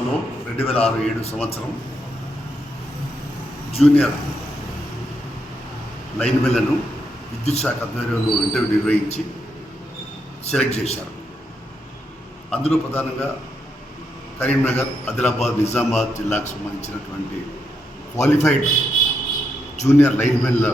సంవత్సరంలో రెండు వేల ఆరు ఏడు సంవత్సరం జూనియర్ లైన్ మెన్లను విద్యుత్ శాఖ ఆధ్వర్యంలో ఇంటర్వ్యూ నిర్వహించి సెలెక్ట్ చేశారు. అందులో ప్రధానంగా కరీంనగర్ ఆదిలాబాద్ నిజామాబాద్ జిల్లాకు సంబంధించినటువంటి క్వాలిఫైడ్ జూనియర్ లైన్మెన్ల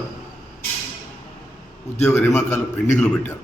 ఉద్యోగ నియామకాలు పెండింగ్లో పెట్టారు.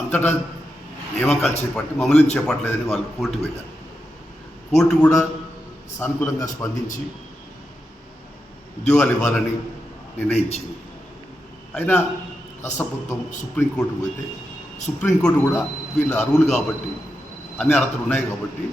అంతటా నియామకాలు చేపట్టి మమ్మల్ని చేపట్టలేదని వాళ్ళు కోర్టు వెళ్ళారు. కోర్టు కూడా సానుకూలంగా స్పందించి ఉద్యోగాలు ఇవ్వాలని నిర్ణయించింది. అయినా రాష్ట్ర ప్రభుత్వం సుప్రీంకోర్టు పోతే సుప్రీంకోర్టు కూడా వీళ్ళు అర్హులు కాబట్టి అన్ని అర్హతలు ఉన్నాయి కాబట్టి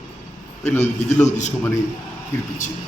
వీళ్ళు విధిలోకి తీసుకోమని తీర్పిచ్చింది.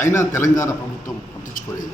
అయినా తెలంగాణ ప్రభుత్వం పట్టించుకోలేదు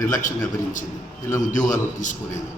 నిర్లక్ష్యంగా వివరించింది వీళ్ళని ఉద్యోగాలు తీసుకోలేదు.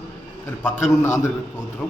కానీ పక్కనున్న ఆంధ్రప్రదేశ్ ప్రభుత్వం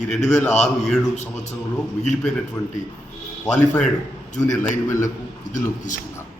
ఈ రెండు వేల ఆరు ఏడు సంవత్సరంలో మిగిలిపోయినటువంటి క్వాలిఫైడ్ జూనియర్ లైన్మెన్లకు విధుల్లోకి తీసుకున్నారు.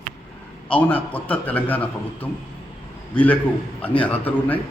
అవున కొత్త తెలంగాణ ప్రభుత్వం వీళ్ళకు అన్ని అర్హతలు ఉన్నాయి.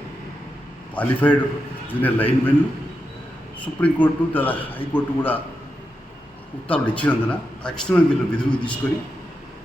క్వాలిఫైడ్ జూనియర్ లైన్మెన్లు సుప్రీంకోర్టు హైకోర్టు కూడా ఉత్తర్వులు ఇచ్చినందున తక్షణమే వీళ్ళు విధులకు తీసుకొని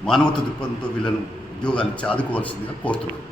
మానవత దృక్పథంతో వీళ్ళను ఉద్యోగాలు ఇచ్చి ఆదుకోవాల్సిందిగా కోరుతున్నారు